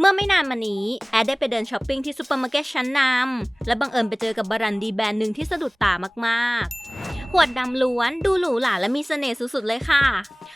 เมื่อไม่นานมานี้ แอดได้ไปเดินช้อปปิ้งที่ซูเปอร์มาร์เก็ตชั้นนำ และบังเอิญไปเจอกับบรันดีแบรนด์หนึ่งที่สะดุดตามากๆ ขวดดำล้วนดูหรูหราและมีเสน่ห์สุดๆเลยค่ะ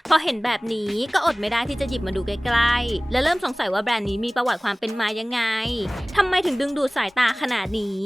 พอเห็นแบบนี้ก็อดไม่ได้ที่จะหยิบมาดูใกล้ๆ และเริ่มสงสัยว่าแบรนด์นี้มีประวัติความเป็นมายังไงทำไมถึงดึงดูดสายตาขนาดนี้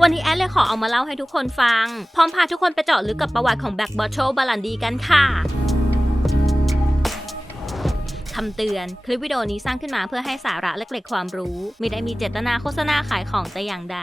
วันนี้แอดเลยขอเอามาเล่าให้ทุกคนฟัง พร้อมพาทุกคนไปเจาะลึกกับประวัติของแบ็กบอ t โชบาลันดีกันค่ะ คำเตือน คลิปวิดีโอนี้สร้างขึ้นมาเพื่อให้สาระและเกร็ดความรู้ ไม่ได้มีเจตนาโฆษณาขายของแต่อย่างใด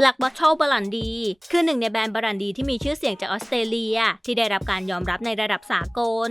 Black Bottle บรันดีคือหนึ่งในแบรนด์บรันดีที่มีชื่อเสียงจากออสเตรเลีย ที่ได้รับการยอมรับในระดับสากล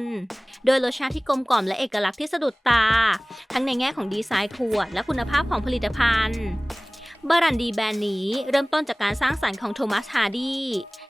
โดยรสชาติที่กลมกล่อมและเอกลักษณ์ที่สะดุดตา ทั้งในแง่ของดีไซน์ขวดและคุณภาพของผลิตภัณฑ์ บรันดีแบรนด์นี้เริ่มต้นจากการสร้างสรรค์ของโทมัสฮาร์ดี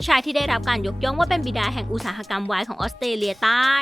ชายที่ได้รับการยกย่องว่าเป็นบิดาแห่งอุตสาหกรรมไวน์ของออสเตรเลียใต้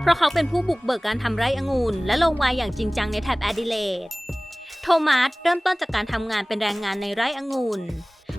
เพราะเขาเป็นผู้บุกเบิกการทำไร่องุ่นและลงไวน์อย่างจริงจังในแถบแอดิเลด โทมัสเริ่มต้นจากการทำงานเป็นแรงงานในไร่องุ่น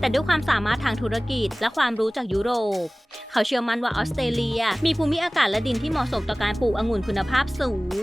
แต่ด้วยความสามารถทางธุรกิจและความรู้จากยุโรป เขาเชื่อมั่นว่าออสเตรเลีย มีภูมิอากาศและดินที่เหมาะสมต่อการปลูกองุ่นคุณภาพสูง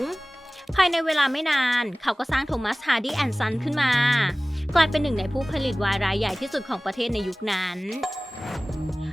ภายในเวลาไม่นาน เขาก็สร้างโทมัสฮาร์ดีแอนด์ซันขึ้นมา กลายเป็นหนึ่งในผู้ผลิตไวน์รายใหญ่ที่สุดของประเทศในยุคนั้น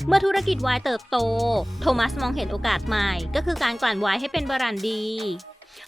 เมื่อธุรกิจไวน์เติบโต โทมัสมองเห็นโอกาสใหม่ ก็คือการกลั่นไวน์ให้เป็นบรันดี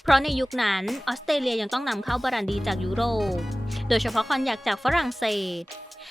เพราะในยุคนั้นออสเตรเลียยังต้องนำเข้าบรันดีจากยุโรป โดยเฉพาะคอนยักจากฝรั่งเศส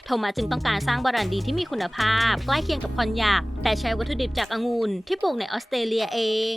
โทมัสจึงต้องการสร้างบรันดีที่มีคุณภาพ ใกล้เคียงกับคอนยักแต่ใช้วัตถุดิบจากองุ่นที่ปลูกในออสเตรเลียเอง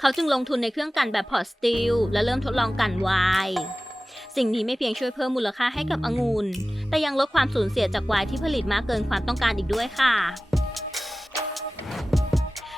เขาจึงลงทุนในเครื่องกันแบบพอร์ตสตีลและเริ่มทดลองกันไวน์ สิ่งนี้ไม่เพียงช่วยเพิ่มมูลค่าให้กับองุ่นแต่ยังลดความสูญเสียจากไวน์ที่ผลิตมากเกินความต้องการอีกด้วยค่ะ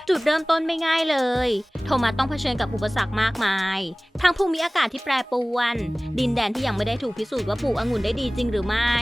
จุดเริ่มต้นไม่ง่ายเลย โทมัสต้องเผชิญกับอุปสรรคมากมายทั้งภูมิอากาศที่แปรปรวน ดินแดนที่ยังไม่ได้ถูกพิสูจน์ว่าปลูกองุ่นได้ดีจริงหรือไม่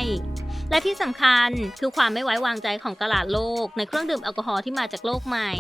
และที่สำคัญคือความไม่ไว้วางใจของตลาดโลก ในเครื่องดื่มแอลกอฮอล์ที่มาจากโลกใหม่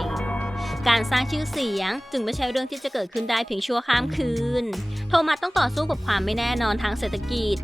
การสร้างชื่อเสียงจึงไม่ใช่เรื่องที่จะเกิดขึ้นได้เพียงชั่วข้ามคืน โทมัสต้องต่อสู้กับความไม่แน่นอนทางเศรษฐกิจ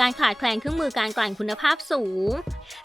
การขาดแคลนเครื่องมือการกลั่นคุณภาพสูง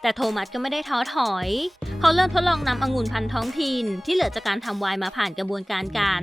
แต่โทมัสก็ไม่ได้ท้อถอย เขาเริ่มทดลองนำองุ่นพันธุ์ท้องถิ่นที่เหลือจากการทำไวน์มาผ่านกระบวนการกัน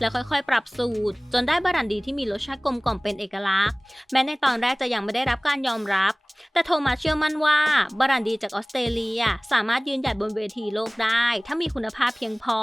แล้วค่อยๆ ปรับสูตร จนได้บรันดีที่มีรสชาติกลมกล่อมเป็นเอกลักษณ์ แม้ในตอนแรกจะยังไม่ได้รับการยอมรับ แต่โทมัสเชื่อมั่นว่าบรันดีจากออสเตรเลีย สามารถยืนหยัดบนเวทีโลกได้ ถ้ามีคุณภาพเพียงพอ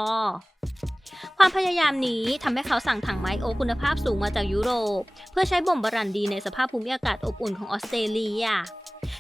ความพยายามนี้ทำให้เขาสั่งถังไม้โอคคุณภาพสูงมาจากยุโรป เพื่อใช้บ่มบรันดีในสภาพภูมิอากาศอบอุ่นของออสเตรเลีย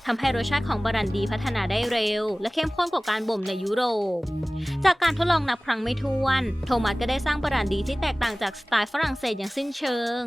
ทำให้รสชาติของบรันดีพัฒนาได้เร็ว และเข้มข้นกว่าการบ่มในยุโรป จากการทดลองนับครั้งไม่ถ้วน โทมัสก็ได้สร้างบรันดีที่แตกต่างจากสไตล์ฝรั่งเศสอย่างสิ้นเชิง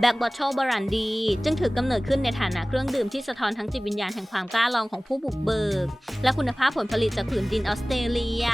แบ็กบอ t เ l ลบรันดีจึงถือกำเนิดขึ้นในฐานะเครื่องดื่มที่สะท้อนทั้งจิตวิญญาณแห่งความกล้าลองของผู้บุกเบิก และคุณภาพผลผลิตจากผืนดินออสเตรเลีย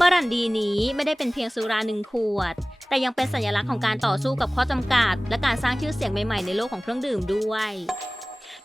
บรันดีนี้ไม่ได้เป็นเพียงสุราหนึ่งขวด แต่ยังเป็นสัญลักษณ์ของการต่อสู้กับข้อจำกัด และการสร้างชื่อเสียงใหม่ๆในโลกของเครื่องดื่มด้วย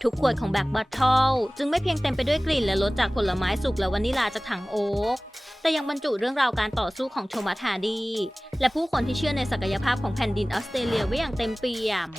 ทุกขวดของแบ็กบอ t เ l ลจึงไม่เพียงเต็มไปด้วยกลิ่นและรสจากผลไม้สุกและวานิลาจากถังโอ๊กแต่ยังบรรจุเรื่องราวการต่อสู้ของโทมัสฮาร์ดี และผู้คนที่เชื่อในศักยภาพของแผ่นดินออสเตรเลียไว้อย่างเต็มเปี่ยม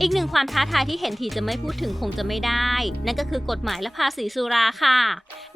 อีกหนึ่งความท้าทายที่เห็นทีจะไม่พูดถึงคงจะไม่ได้ นั่นก็คือกฎหมายและภาษีสุราค่ะ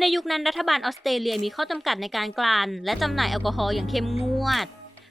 ในยุคนั้นรัฐบาลออสเตรเลียมีข้อจำกัดในการกลั่นและจำหน่ายแอลกอฮอล์อย่างเข้มงวด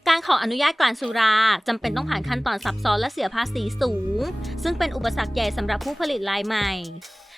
การขออนุญาตกลั่นสุราจำเป็นต้องผ่านขั้นตอนซับซ้อนและเสียภาษีสูง ซึ่งเป็นอุปสรรคใหญ่สำหรับผู้ผลิตรายใหม่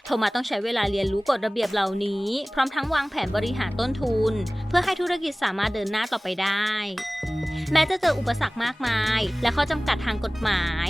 โทมัสต้องใช้เวลาเรียนรู้กฎระเบียบเหล่านี้ พร้อมทั้งวางแผนบริหารต้นทุน เพื่อให้ธุรกิจสามารถเดินหน้าต่อไปได้ แม้จะเจออุปสรรคมากมาย และข้อจำกัดทางกฎหมาย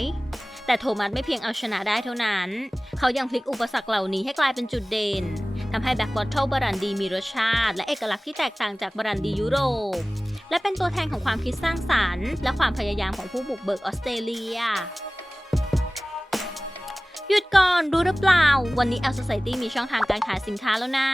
แต่โทมัสไม่เพียงเอาชนะได้เท่านั้น เขายังพลิกอุปสรรคเหล่านี้ให้กลายเป็นจุดเด่นทำให้แบ็กบอ t เ l ลบรันดีมีรสชาติ และเอกลักษณ์ที่แตกต่างจากบรันดียุโรป และเป็นตัวแทนของความคิดสร้างสรรค์ และความพยายามของผู้บุกเบิกออสเตรเลียหยุดก่อนรู้หรือเปล่า วันนี้ L Society มีช่องทางการขายสินค้าแล้วนะ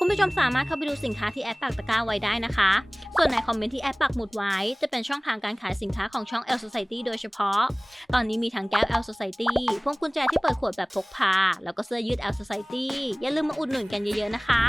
คุณผู้ชมสามารถเข้าไปดูสินค้าที่แอดปักตะกร้าไว้ได้นะคะ ส่วนในคอมเมนต์ที่แอดปักหมุดไว้ จะเป็นช่องทางการขายสินค้าของช่อง L Society โดยเฉพาะ ตอนนี้มีทั้งแก้ว L Society พวงกุญแจที่เปิดขวดแบบพกพา แล้วก็เสื้อยืด L Society อย่าลืมมาอุดหนุนกันเยอะๆนะคะ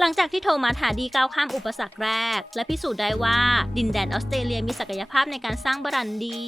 หลังจากที่โทมัสฮาดีก้าวข้ามอุปสรรคแรก และพิสูจน์ได้ว่าดินแดนออสเตรเลียมีศักยภาพในการสร้างบรันดี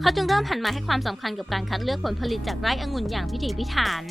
เขาจึงเริ่มหันมาให้ความสำคัญกับการคัดเลือกผลผลิตจากไร่องุ่นอย่างพิถีพิถัน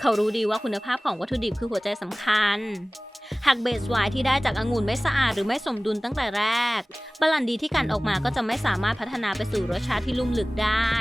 เขารู้ดีว่าคุณภาพของวัตถุดิบคือหัวใจสำคัญ หากเบสไวน์ที่ได้จากองุ่นไม่สะอาดหรือไม่สมดุลตั้งแต่แรกบรันดีที่กันออกมาก็จะไม่สามารถพัฒนาไปสู่รสชาติที่ลุ่มลึกได้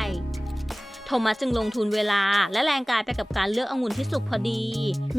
โทมัสจึงลงทุนเวลาและแรงกายไปกับการเลือกองุ่นที่สุกพอดี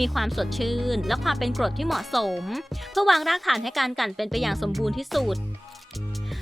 มีความสดชื่น และความเป็นกรดที่เหมาะสม เพื่อวางรากฐานให้การกั่นเป็นไปอย่างสมบูรณ์ที่สุด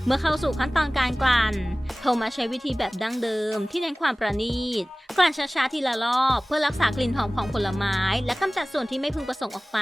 เมื่อเข้าสู่ขั้นตอนการกลั่นเขามาใช้วิธีแบบดั้งเดิมที่เน้นความประณีต กลั่นช้าๆทีละรอบ เพื่อรักษากลิ่นหอมของผลไม้ และกำจัดส่วนที่ไม่พึงประสงค์ออกไป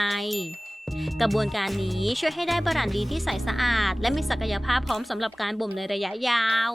กระบวนการนี้ช่วยให้ได้บรันดีที่ใสสะอาด และมีศักยภาพพร้อมสำหรับการบ่มในระยะยาว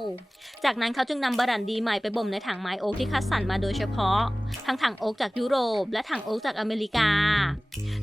จากนั้นเขาจึงนำบรันดีใหม่ไปบ่มในถังไม้โอ๊กที่คัดสรรมาโดยเฉพาะ ทั้งถังโอ๊กจากยุโรป และถังโอ๊กจากอเมริกา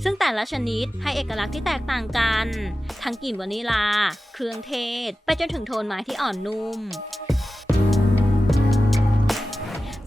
ซึ่งแต่ละชนิดให้เอกลักษณ์ที่แตกต่างกัน ทั้งกลิ่นวานิลา เครื่องเทศ ไปจนถึงโทนไม้ที่อ่อนนุ่ม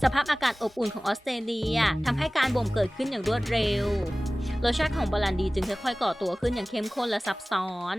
สภาพอากาศอบอุ่นของออสเตรเลียทำให้การบ่มเกิดขึ้นอย่างรวดเร็ว รสชาติของบรันดีจึงค่อยๆก่อตัวขึ้นอย่างเข้มข้นและซับซ้อน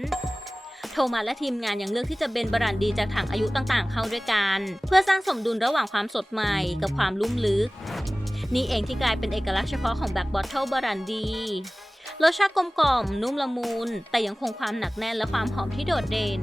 โทมัสและทีมงานยังเลือกที่จะเบนบรันดีจากถังอายุต่างๆ เข้าด้วยกัน เพื่อสร้างสมดุลระหว่างความสดใหม่กับความลุ่มลึก นี่เองที่กลายเป็นเอกลักษณ์เฉพาะของแบ็กบอทเทิลบรันดีรสชาติกลมกล่อมนุ่มละมุนแต่ยังคงความหนักแน่นและความหอมที่โดดเด่น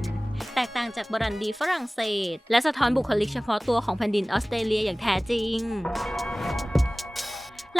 แตกต่างจากบรันดีฝรั่งเศส และสะท้อนบุคลิกเฉพาะตัวของแผ่นดินออสเตรเลียอย่างแท้จริง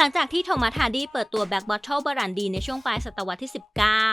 หลังจากที่โทมัสฮาร์ดีเปิดตัวแบ็กบอทเทิลบรันดีในช่วงปลายศตวรรษที่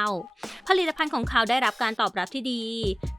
19 ผลิตภัณฑ์ของเขาได้รับการตอบรับที่ดี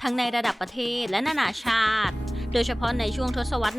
ทั้งในระดับประเทศและนานาชาติ โดยเฉพาะในช่วงทศวรรษ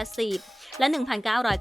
1980 และ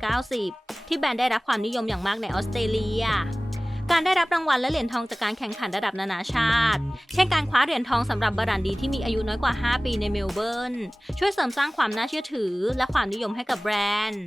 1990 ที่แบรนด์ได้รับความนิยมอย่างมากในออสเตรเลียการได้รับรางวัลและเหรียญทองจากการแข่งขันระดับนานาชาติ เช่นการคว้าเหรียญทองสำหรับบรันดีที่มีอายุน้อยกว่า 5 ปีในเมลเบิร์น ช่วยเสริมสร้างความน่าเชื่อถือ และความนิยมให้กับแบรนด์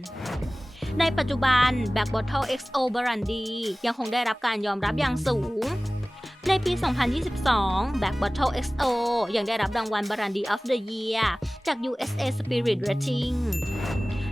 ในปัจจุบัน Black Bottle XO Brandy ยังคงได้รับการยอมรับอย่างสูง ในปี 2022 Black Bottle XO ยังได้รับรางวัล Brandy of the Year จาก USA Spirit Rating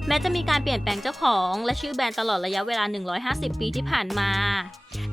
แม้จะมีการเปลี่ยนแปลงเจ้าของและชื่อแบรนด์ตลอดระยะเวลา 150 ปีที่ผ่านมา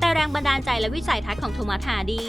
แต่แรงบันดาลใจและวิสัยทัศน์ของโทมัสฮาร์ดี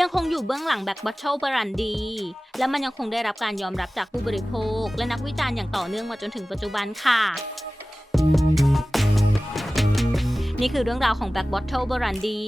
ยังคงอยู่เบื้องหลัง Black Bottle Brandy และมันยังคงได้รับการยอมรับจากผู้บริโภค และนักวิจารณ์อย่างต่อเนื่องมาจนถึงปัจจุบันค่ะ นี่คือเรื่องราวของ Black Bottle b r a n d y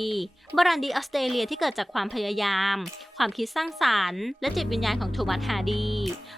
บรันดีออสเตรเลียที่เกิดจากความพยายาม ความคิดสร้างสารรค์ และจิตวิญญาณของโทมัสฮาร์ดี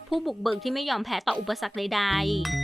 ผู้บุกเบิกที่ไม่ยอมแพ้ต่ออุปสรรคใด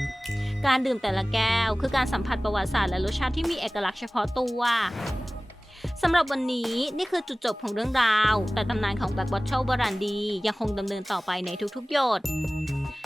ๆ การดื่มแต่ละแก้ว คือการสัมผัสประวัติศาสตร์และรสชาติที่มีเอกลักษณ์เฉพาะตัวสำหรับวันนี้นี่คือจุดจบของเรื่องราว แต่ตำนานของ Black Bottle b r a n d y ยังคงดำเนินต่อไปในทุกๆหยด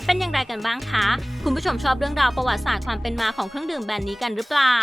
เป็นอย่างไรกันบ้างคะ คุณผู้ชมชอบเรื่องราวประวัติศาสตร์ความเป็นมาของเครื่องดื่มแบรนด์นี้กันหรือเปล่า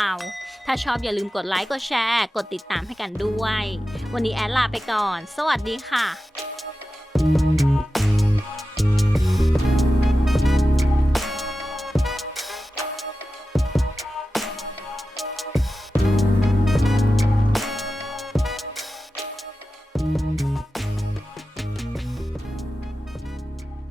ถ้าชอบอย่าลืมกดไลค์ กดแชร์ กดติดตามให้กันด้วย วันนี้แอดลาไปก่อน สวัสดีค่ะ